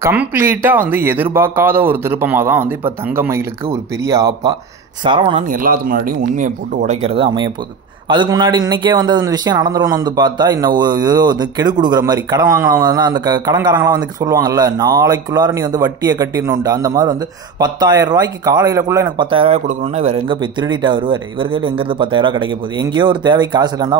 கம்ப்ளீட்டாக வந்து எதிர்பார்க்காத ஒரு திருப்பமாக தான் வந்து இப்போ தங்கமயிலுக்கு ஒரு பெரிய ஆப்பாக சரவணன் எல்லாத்துக்கு முன்னாடியும் உண்மையை போட்டு உடைக்கிறது அமையப்போகுது. அதுக்கு முன்னாடி இன்றைக்கே வந்து அந்த விஷயம் நடந்துரும்னு வந்து பார்த்தா இன்னும் ஒரு ஏதோ வந்து கெடு கொடுக்குற மாதிரி கடன் வாங்கினவங்க அந்த க கடன்காரங்களாம் வந்து சொல்லுவாங்கல்ல நாளைக்குள்ளார நீ வந்து வட்டியை கட்டிடணுண்டா அந்த மாதிரி வந்து பத்தாயிரம் ரூபாய்க்கு காலையிலக்குள்ளே எனக்கு பத்தாயிரம் ரூபாய் கொடுக்கணும்னா எங்கே போய் திருடிட்டா வருவார்? இவர் கையில் எங்கேருந்து பத்தாயிரம் ரூபாய் கிடைக்க போகுது? எங்கேயோ ஒரு தேவை காசு இல்லைன்னா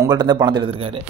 உங்கள்கிட்ட இருந்தே பணத்தை எடுத்திருக்காரு.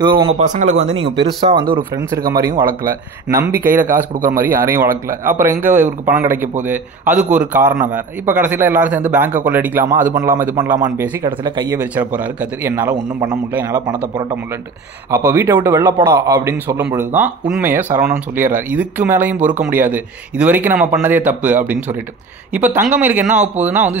இவர் உங்கள் பசங்களுக்கு வந்து நீங்கள் பெருசாக வந்து ஒரு ஃப்ரெண்ட்ஸ் இருக்க மாதிரியும் வளர்க்கல. நம்பி கையில் காசு கொடுக்குற மாதிரி யாரையும் வளர்க்கல. அப்புறம் எங்கே இவருக்கு பணம் கிடைக்க போகுது? அதுக்கு ஒரு காரணம் வேறு. இப்போ கடைசியில் எல்லாரும் சேர்ந்து பேங்க்கை கொள்ளடிக்கலாமா அது பண்ணலாமா? இது பண்ணலாமான்னு பேசி கடைசியில் கையை விரிச்சிட போகிறாரு கதிர் என்னால் ஒன்றும் பண்ண முடியல என்னால் பணத்தை புரட்ட முடியலன்ட்டு. அப்போ வீட்டை விட்டு வெளில போடா அப்படின்னு சொல்லும் பொழுது தான் உண்மையை சரவணன் சொல்லிடுறாரு. இதுக்கு மேலேயும் பொறுக்க முடியாது. இது வரைக்கும் நம்ம பண்ணதே தப்பு அப்படின்னு சொல்லிட்டு. இப்போ தங்கமயிலுக்கு என்ன ஆக போகுதுன்னா வந்து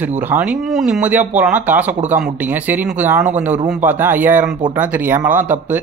சரி ஒரு ஹனிமூன் நிம்மதியாக போகலான்னா காசை கொடுக்காம விட்டீங்க. சரின்னு நானும் கொஞ்சம் ரூம் பார்த்தேன் ஐயாயிரம் போட்டேன். சரி ஏன் மேலே தான் தப்பு.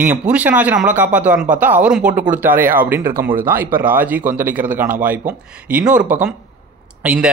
நீங்கள் புருஷனாச்சும் நம்மளை காப்பாற்றுவார்னு பார்த்தா அவரும் போட்டு கொடுத்தாரே அப்படின்னு இருக்கும்பொழுது தான் இப்போ ராஜி கொந்தளிக்கிறதுக்கான வாய்ப்பும். இன்னொரு பக்கம் இந்த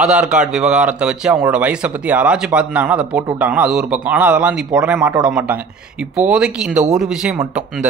ஆதார் கார்டு விவகாரத்தை வச்சு அவங்களோட வயசை பற்றி யாராச்சும் பார்த்துருந்தாங்கன்னா அதை போட்டு விட்டாங்கன்னா அது ஒரு பக்கம். ஆனால் அதெல்லாம் இப்போ உடனே மாட்ட விட மாட்டாங்க. இப்போதைக்கு இந்த ஒரு விஷயம் மட்டும் இந்த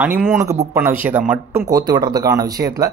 ஹனிமூனுக்கு புக் பண்ண விஷயத்தை மட்டும் கோத்து விடுறதுக்கான விஷயத்தில்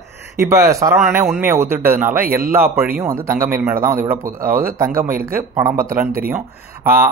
இப்போ சரவணனே உண்மையை ஒத்துட்டதுனால எல்லா பழியும் வந்து தங்கமயில் மேலே தான் வந்து விட போகுது. அதாவது தங்கமயிலுக்கு பணம் பத்தலைன்னு தெரியும்.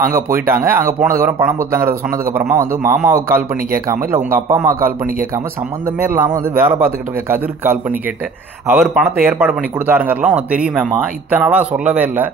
அங்கே போயிட்டாங்க. அங்கே போனதுக்கப்புறம் பணம் பத்தலங்கிறத சொன்னதுக்கப்புறமா வந்து மாமாவுக்கு கால் பண்ணி கேட்காம இல்லை உங்கள் அப்பா அம்மா கால் பண்ணி கேட்காம சம்மந்தமே இல்லாமல் வந்து வேலை பார்த்துக்கிட்டு இருக்க கதிருக்கு கால் பண்ணி கேட்டு அவர் பணத்தை ஏற்பாடு பண்ணி கொடுத்தாருங்கிறலாம் உனக்கு தெரியுமேம்மா. இத்தனை நாளாக சொல்லவே இல்லை.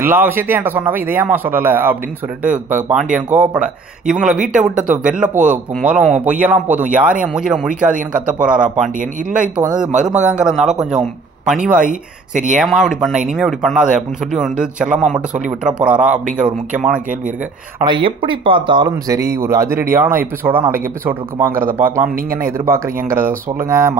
எல்லா விஷயத்தையும் என்கிட்ட சொன்னவ இதையாமா சொல்லலை அப்படின்னு சொல்லிட்டு இப்போ பாண்டியன் கோவப்பட இவங்கள வீட்டை விட்டு வெளில போ முதல்ல அவங்க பொய்யெல்லாம் போதும். யார் என் மூஞ்சில முழிக்காதீங்கன்னு கத்த போகிறாரா பாண்டியன்? இல்லை இப்போ வந்து மருமகங்கிறதுனால கொஞ்சம் பணிவாகி சரி ஏமா இப்படி பண்ண? இனிமேல் இப்படி பண்ணாது. அப்படின்னு சொல்லி வந்து செல்லம்மா மட்டும் சொல்லி விட்டுற போகிறாரா அப்படிங்கிற ஒரு முக்கியமான கேள்வி இருக்குது ஆனால் எப்படி பார்த்தாலும் சரி ஒரு அதிரடியான எபிசோடாக நாளைக்கு எபிசோட் இருக்குமாங்கிறத பார்க்கலாம். நீங்கள் என்ன எதிர்பார்க்குறீங்கிறத சொல்லுங்கள்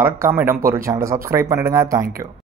மறக்காமல் இடம் பொருள் சேனலை சப்ஸ்கிரைப் பண்ணிவிடுங்க தேங்க்யூ